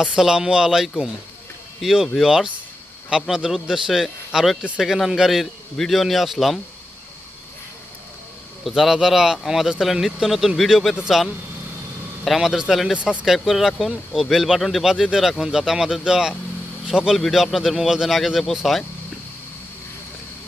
আসসালামু আলাইকুম। প্রিয় ভিওয়ার্স আপনাদের উদ্দেশ্যে আরও একটি সেকেন্ড হ্যান্ড গাড়ির ভিডিও নিয়ে আসলাম। তো যারা যারা আমাদের চ্যানেল নিত্য নতুন ভিডিও পেতে চান, তারা আমাদের চ্যানেলটি সাবস্ক্রাইব করে রাখুন ও বেল বাটনটি বাজিয়ে দিয়ে রাখুন, যাতে আমাদের দেওয়া সকল ভিডিও আপনাদের মোবাইল যেন আগে যে পৌঁছায়।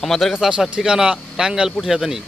আমাদের কাছে আসার ঠিকানা টাঙ্গাইল পুঠিয়াজানি।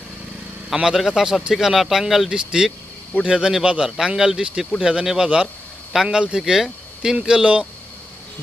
আমাদের কাছে আসার ঠিকানা টাঙ্গাইল ডিস্ট্রিক্ট পুঠিয়াজানি বাজার। টাঙ্গাইল ডিস্ট্রিক্ট পুঠিয়াজানি বাজার, টাঙ্গাইল থেকে তিন কিলো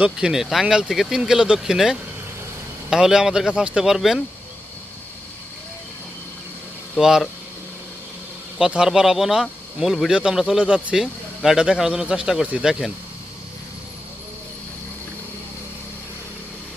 দক্ষিণে, টাঙ্গাইল থেকে তিন কিলো দক্ষিণে, তাহলে আমাদের কাছে আসতে পারবেন। তো আর কথা আর বাড়াবো না, মূল ভিডিওতে আমরা চলে যাচ্ছি, গাড়িটা দেখানোর জন্য চেষ্টা করছি, দেখেন।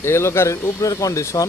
এই হলো গাড়ির উপরের কন্ডিশন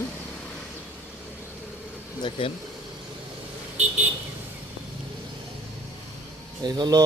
দেখেন। এই হলো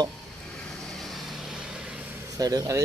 সাইডের আর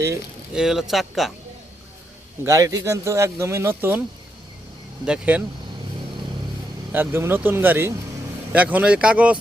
এই হলো চাক্কা। গাড়িটি কিন্তু একদমই নতুন, দেখেন। একদমই নতুন গাড়ি। এখন এই কাগজ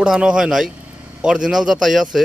উঠানো হয় নাই অরিজিনাল যাতাই আছে।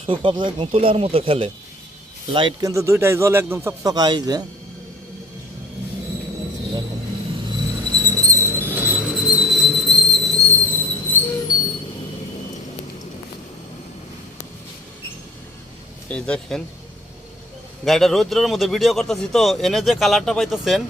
সুখব একদম তুলার মতো খেলে। লাইট কিন্তু দুইটাই জল একদম চকচকা যে। এই দেখেন। গাড়িটা রৌদ্রের মধ্যে ভিডিও করতেছি তো, এনে যে কালারটা পাইতেছেন,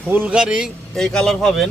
ফুল গাড়ি এই কালার পাবেন।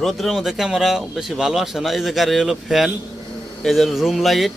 রৌদ্রের মধ্যে ক্যামেরা বেশি ভালো আসে না। এই যে গাড়ি হলো ফ্যান এই যে রুম লাইট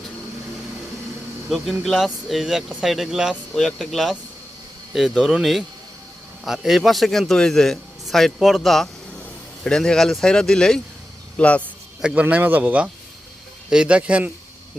লুকিং গ্লাস এই যে একটা সাইডে গ্লাস ওই একটা গ্লাস এই ধরুনই। আর এই পাশে কিন্তু এই যে সাইড পর্দা, এটা থেকে খালি সাইরা দিলেই প্লাস একবার নাইমা যাব গা। এই দেখেন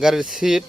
গাড়ির সিট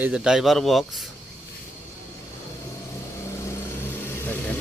এই যে ড্রাইভার বক্স দেখেন।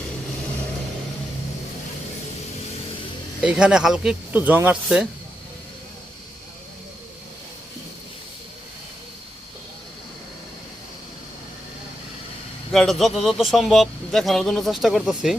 এইখানে হালকা একটু জং আসছে। গাড়িটা যত যত সম্ভব দেখানোর জন্য চেষ্টা করতেছি।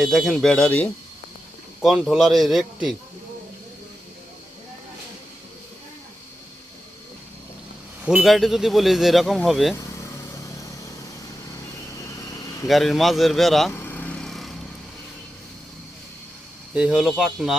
এই দেখেন ব্যাটারি। কন্ট্রোলার এই রেকটি ফুল গাড়িটি যদি বলি যে এরকম হবে, গাড়ির মাঝের বেড়া, এই হলো পাটনা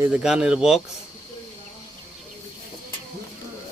এই যে গানের বক্স,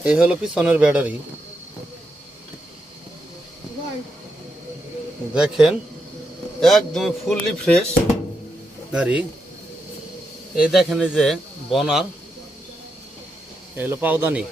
এই হলো পিছনের ব্যাটারি। দেখেন একদম ফুললি ফ্রেশ গাড়ি এই দেখেন এই যে বনার, এই হলো পাওদানি।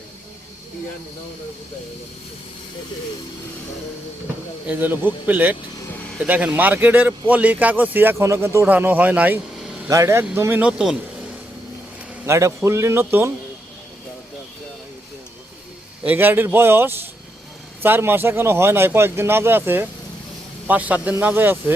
এই যে বুক প্লেট এই দেখেন, মার্কেটের পলি কাগজই এখনও কিন্তু উঠানো হয় নাই। গাড়িটা একদমই নতুন। গাড়িটা ফুললি নতুন। এই গাড়ির বয়স চার মাস এখনও হয় নাই, কয়েকদিন না যায় আছে। পাঁচ, সাত দিন না যায় আছে।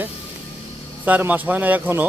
চার মাস হয় না এখনও।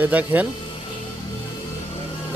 এই দেখেন।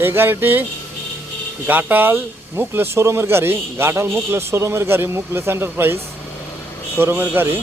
এই গাড়িটি গাটাল মুকলেস শোরুমের গাড়ি। গাটাল মুকলেস শোরুমের গাড়ি মুকলেস এন্টারপ্রাইজ শোরুমের গাড়ি।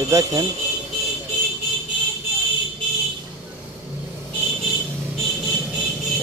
এই দেখেন।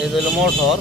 এই হলো মোটর।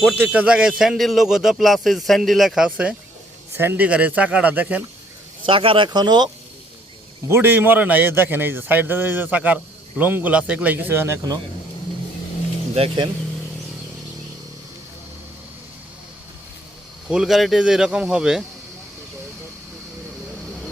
প্রত্যেকটা জায়গায় স্যান্ডিল লোগো দেওয়া প্লাস স্যান্ডি লেখা আছে। স্যান্ডি গাড়ির চাকাটা দেখেন। চাকার এখনও বুড়ি মরে নাই। এই দেখেন, এই যে সাইড এই যে চাকার লোমগুলো আছে, এগুলাই কিছু এখানে এখনও। দেখেন। ফুল গাড়িটি যে এরকম হবে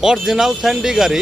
অরিজিনাল স্যান্ডি গাড়ি।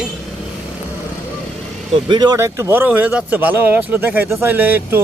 তো ভিডিওটা একটু বড় হয়ে যাচ্ছে, ভালোভাবে আসলে দেখাইতে চাইলে একটু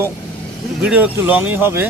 ভিডিও একটু লংই হবে।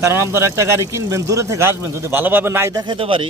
কারণ আপনারা একটা গাড়ি কিনবেন, দূরে থেকে আসবেন, যদি ভালোভাবে নাই দেখাইতে পারি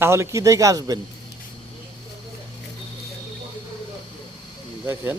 তাহলে কি দেখে আসবেন? দেখেন।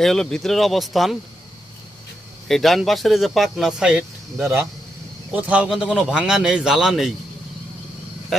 এই হলো ভিতরের অবস্থান। এই ডান পাশের যে পাকনা সাইড বেড়া, কোথাও কিন্তু কোনো ভাঙা নেই, জ্বালা নেই।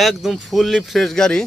একদম ফুললি ফ্রেশ গাড়ি।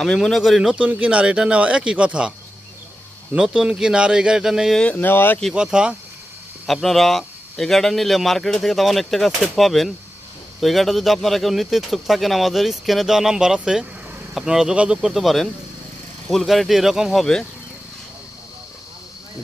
আমি মনে করি নতুন কিনার এটা নেওয়া একই কথা। নতুন কিনার এই গাড়িটা নিয়ে নেওয়া একই কথা। আপনারা এই গাড়িটা নিলে মার্কেটে থেকে তো অনেক টাকা সেভ পাবেন। তো এই গাড়িটা যদি আপনারা কেউ নিতে ইচ্ছুক থাকেন, আমাদের স্ক্যানে দেওয়া নাম্বার আছে, আপনারা যোগাযোগ করতে পারেন। ফুল গাড়িটি এরকম হবে।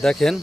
দেখেন,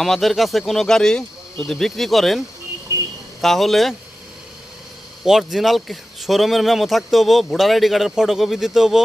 আমাদের কাছে কোনো গাড়ি যদি বিক্রি করেন, তাহলে অরিজিনাল শোরুমের মেমো থাকতে হব, ভোটার আইডি কার্ডের ফটোকপি দিতে হব,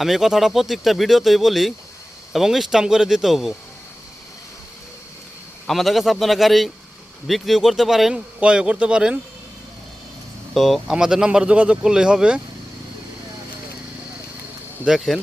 আমি এই কথাটা প্রত্যেকটা ভিডিওতেই বলি, এবং স্টাম্প করে দিতে হব। আমাদের কাছে আপনারা গাড়ি বিক্রিও করতে পারেন, ক্রয়ও করতে পারেন। তো আমাদের নাম্বার যোগাযোগ করলেই হবে। দেখেন,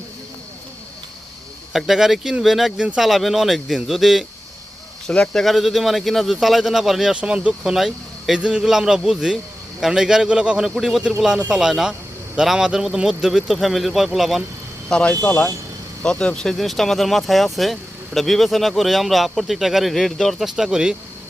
একটা গাড়ি কিনবেন, একদিন চালাবেন অনেক দিন যদি আসলে একটা গাড়ি যদি মানে কিনা যদি চালাইতে না পারেন, এর সমান দুঃখ নাই। এই জিনিসগুলো আমরা বুঝি, কারণ এই গাড়িগুলো কখনো কুটিপতির পোলাহানে চালায় না। যারা আমাদের মতো মধ্যবিত্ত ফ্যামিলির পয় পোলাবান তারাই চালায়। অতএব সেই জিনিসটা আমাদের মাথায় আছে। এটা বিবেচনা করে আমরা প্রত্যেকটা গাড়ি রেট দেওয়ার চেষ্টা করি।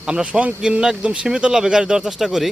আমরা সংকীর্ণ একদম সীমিত লাভে গাড়ি দেওয়ার চেষ্টা করি।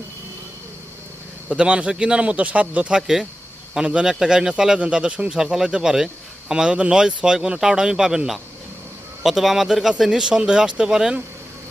যাতে মানুষের কেনার মতো সাধ্য থাকে। মানুষ যেন একটা গাড়ি নিয়ে চালাই দেন, তাদের সংসার চালাইতে পারে। আমাদের নয়, ছয় কোনো টাউডামি পাবেন না। অথবা আমাদের কাছে নিঃসন্দেহে আসতে পারেন।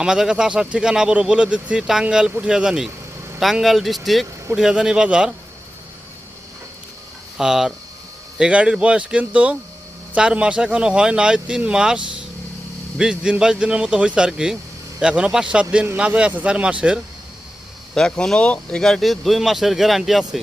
আমাদের কাছে আসার ঠিকানা আবারও বলে দিচ্ছি, টাঙ্গাইল পুঠিয়াজানি। টাঙ্গাইল ডিস্ট্রিক্ট পুঠিয়াজানি বাজার। আর এই গাড়ির বয়স কিন্তু চার মাস এখনও হয় নাই, তিন মাস, বিশ দিন, বাইশ দিনের মতো হয়েছে আর কি। এখনও পাঁচ সাত দিন না যায় আছে, চার মাসের। তো এখনও এই গাড়িটির দুই মাসের গ্যারান্টি আছে।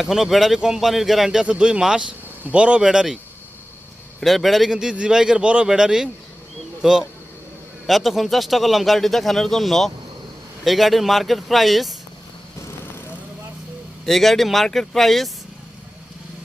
এখনও ব্যাটারি কোম্পানির গ্যারান্টি আছে দুই মাস, বড় ব্যাটারি। এটার ব্যাটারি কিন্তু জি বাইকের বড় ব্যাটারি। তো এতক্ষণ চেষ্টা করলাম গাড়িটি দেখানোর জন্য। এই গাড়ির মার্কেট প্রাইস এই গাড়িটির মার্কেট প্রাইস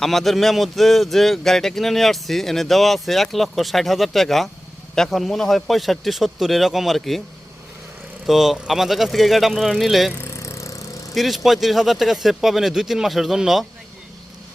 আমাদের মেমোতে যে গাড়িটা কিনে নিয়ে আসছি, এনে দেওয়া আছে এক লক্ষ ষাট হাজার টাকা। এখন মনে হয় পঁয়ষট্টি, সত্তর এরকম আর কি। তো আমাদের কাছ থেকে এই গাড়িটা আপনারা নিলে তিরিশ, পঁয়ত্রিশ হাজার টাকা সেভ পাবেন এই দুই তিন মাসের জন্য।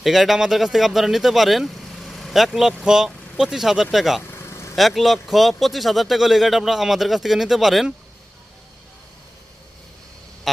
এই গাড়িটা আমাদের কাছ থেকে আপনারা নিতে পারেন এক লক্ষ পঁচিশ হাজার টাকা। এক লক্ষ পঁচিশ হাজার টাকা হলে এই গাড়িটা আপনারা আমাদের কাছ থেকে নিতে পারেন।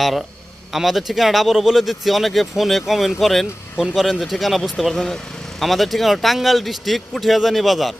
আর আমাদের ঠিকানাটা আবারও বলে দিচ্ছি, অনেকে ফোনে কমেন্ট করেন। ফোন করেন যে ঠিকানা বুঝতে পারছেন আমাদের ঠিকানা টাঙ্গাইল ডিস্ট্রিক্ট কুঠিয়াজানি বাজার।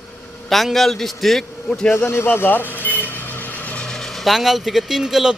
টাঙ্গাইল ডিস্ট্রিক্ট কুঠিয়াজানি বাজার। টাঙ্গাইল থেকে তিন কিলো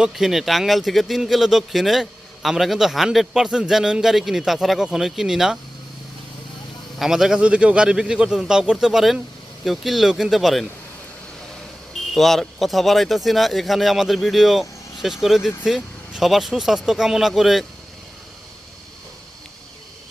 দক্ষিণে, টাঙ্গাইল থেকে তিন কিলো দক্ষিণে আমরা কিন্তু হান্ড্রেড পার্সেন্ট জেনুইন গাড়ি কিনি, তাছাড়া কখনোই কিনি না। আমাদের কাছে যদি কেউ গাড়ি বিক্রি করতে তাও করতে পারেন, কেউ কিনলেও কিনতে পারেন। তো আর কথা বাড়াইতেছি না, এখানে আমাদের ভিডিও শেষ করে দিচ্ছি। সবার সুস্বাস্থ্য কামনা করে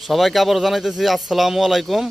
সবাইকে আবারও জানাইতেছি, আসসালামু আলাইকুম।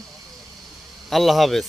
আল্লাহ হাফেজ।